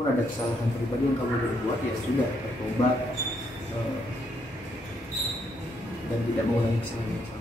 kalaupun ada kesalahan pribadi yang kamu berbuat ya sudah bertobat eh, dan tidak mengulangi kesalahan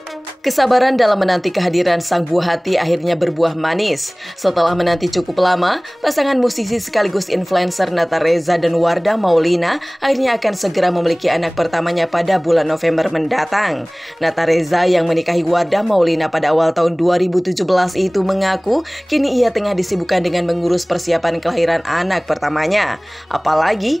Kesabaran dalam menanti kehadiran sang buah hati akhirnya berbuah manis. Setelah menanti cukup lama, pasangan musisi sekaligus influencer Nata Reza dan Wardah Maulina akhirnya akan segera memiliki anak pertamanya pada bulan November mendatang. Nata Reza yang menikahi Wardah Maulina pada awal tahun 2017 itu mengaku kini ia tengah disibukkan dengan mengurus persiapan kelahiran anak pertamanya. Apalagi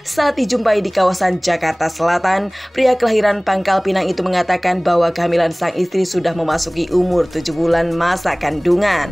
saat dijumpai di kawasan Jakarta Selatan, pria kelahiran Pangkal Pinang itu mengatakan bahwa kehamilan sang istri sudah memasuki umur 7 bulan masa kandungan.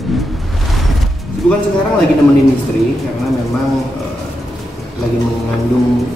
Bukan sekarang lagi nemenin istri karena memang uh, lagi mengandung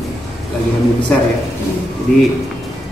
lagi hamil besar ya. Jadi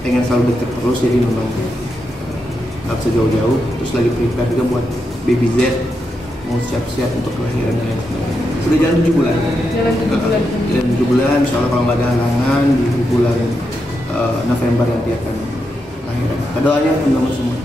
pengen selalu deket terus jadi memang eh, nggak bisa jauh-jauh. Terus lagi prepare juga buat baby Z mau siap-siap untuk kelahiran ya. Sudah jalan tujuh bulan. Jalan tujuh bulan. Jalan tujuh bulan. Insya Allah kalau nggak ada halangan di bulan uh, November nanti akan Doanya teman-teman semua.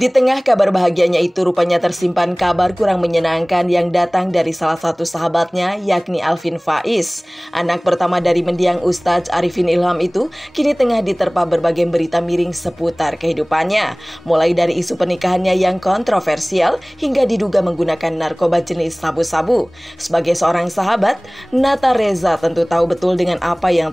Di tengah kabar bahagianya itu rupanya tersimpan kabar kurang menyenangkan yang datang dari salah satu sahabatnya yakni Alvin Faiz. Anak pertama dari mendiang Ustadz Arifin Ilham itu kini tengah diterpa berbagai berita miring seputar kehidupannya. Mulai dari isu pernikahannya yang kontroversial hingga diduga menggunakan narkoba jenis sabu-sabu. Sebagai seorang sahabat, Nata Reza tentu tahu betul dengan apa yang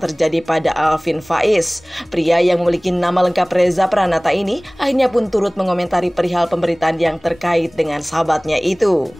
terjadi pada Alvin Faiz. Pria yang memiliki nama lengkap Reza Pranata ini akhirnya pun turut mengomentari mengomentari perihal pemberitaan yang terkait dengan sahabatnya itu.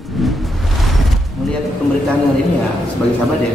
Melihat pemberitaan hari ini ya sebagai sahabat ya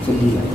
sedih lah.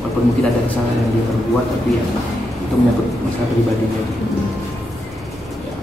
Walaupun mungkin ada kesalahan yang dia perbuat tapi ya itu menyangkut masalah pribadinya. Ya,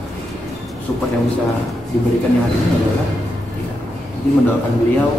support yang bisa diberikan yang hari ini adalah ya, jadi mendoakan beliau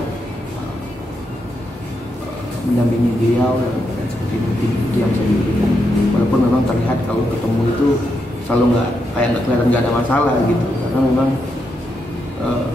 mendampingi beliau dan, seperti itu yang bisa diberikan walaupun memang terlihat kalau ketemu itu selalu nggak kayak nggak kelihatan nggak ada masalah gitu. Karena memang uh,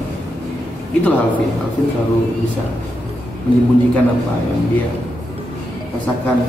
itulah Alvin. Alvin selalu bisa menyembunyikan apa yang dia rasakan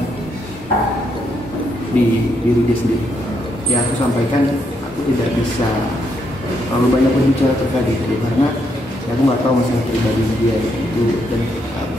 di diri dia sendiri. Ya aku sampaikan aku tidak bisa terlalu banyak berbicara terkait itu karena ya aku nggak tahu masalah pribadi dia itu. Dan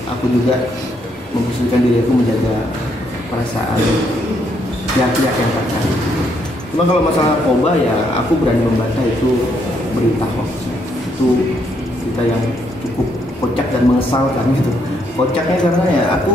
aku juga memposisikan diri aku menjaga perasaan pihak-pihak yang terkait Cuma kalau masalah narkoba ya aku berani membantah itu berita hoax. Itu berita yang cukup kocak dan mengesalkan gitu. Kocaknya karena ya aku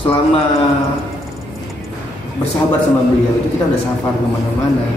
selama bersahabat sama beliau itu kita udah safar ke mana-mana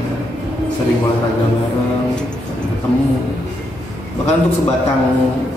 sering olahraga bareng ketemu bahkan untuk sebatang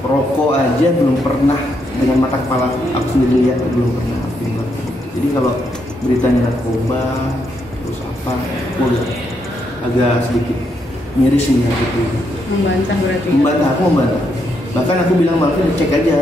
rokok aja belum pernah dengan mata kepala aku sendiri lihat belum pernah jadi kalau beritanya narkoba apa gue agak sedikit miris nih gitu membantah berarti membantah aku membantah. Bahkan aku bilang malah cek aja.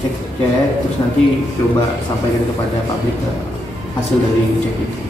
Cek cek terus nanti coba sampaikan kepada publik uh, hasil dari cek itu.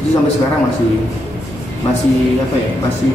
Jadi sampai sekarang masih masih apa ya masih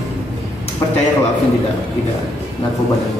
percaya kalau aku tidak tidak narkoba dan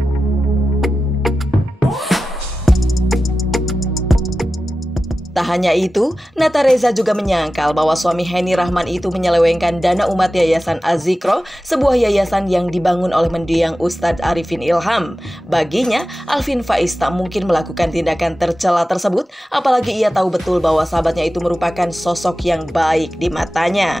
Tak hanya itu, Nata Reza juga menyangkal bahwa suami Heni Rahman itu menyelewengkan dana umat Yayasan Azikro, sebuah yayasan yang dibangun oleh mendiang Ustadz Arifin Ilham. Baginya, Alvin Faiz tak mungkin melakukan tindakan tercela tersebut, apalagi ia tahu betul bahwa sahabatnya itu merupakan sosok yang baik di matanya.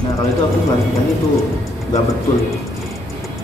Nah kalau itu aku klarifikasi itu gak betul.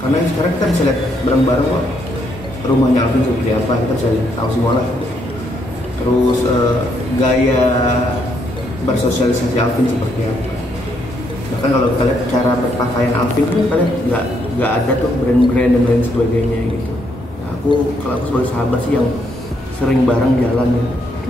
Karena sekarang kita bisa lihat bareng-bareng kok rumahnya Alvin seperti apa, kita bisa tahu semua lah terus uh, gaya bersosialisasi Alvin seperti apa? Bahkan kalau kita lihat cara berpakaian Alvin kita lihat nggak nggak ada tuh brand-brand dan lain sebagainya gitu. Nah, aku kalau aku sebagai sahabat sih yang sering bareng jalan ya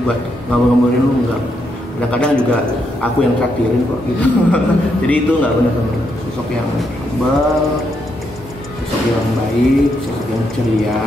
buat ngabur-ngaburin lu enggak kadang-kadang juga aku yang traktirin kok gitu. Jadi itu nggak benar-benar. Sosok yang humble sosok yang baik sosok yang ceria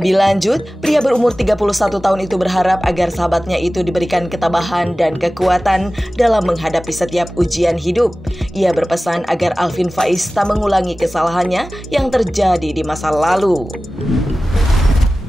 Lebih lanjut, pria berumur 31 tahun itu berharap agar sahabatnya itu diberikan ketabahan dan kekuatan dalam menghadapi setiap ujian hidup. Ia berpesan agar Alvin Faiz tak mengulangi kesalahannya yang terjadi di masa lalu.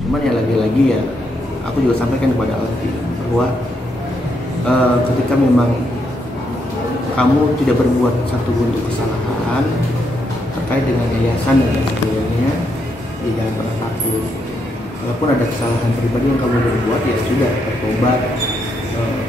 cuman ya lagi-lagi ya aku juga sampaikan kepada Alfi bahwa eh, ketika memang kamu tidak berbuat satu bentuk kesalahan terkait dengan yayasan dan sebagainya ya jangan pernah takut walaupun ada kesalahan pribadi yang kamu berbuat ya sudah bertobat eh,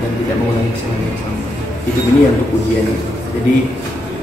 dan tidak mengulangi kesalahan yang sama. Hidup ini ya untuk ujian gitu. jadi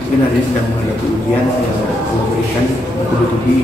mungkin hari ini sedang menghadapi ujian yang Allah berikan bertubi-tubi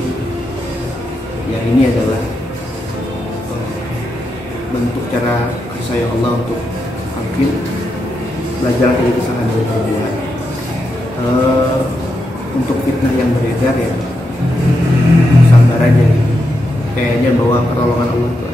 ya ini adalah eh, bentuk cara sayang Allah untuk Alvin belajar dari kesalahan yang dia buat. Eh, untuk fitnah yang beredar ya sabar aja. Kayaknya bahwa pertolongan Allah ada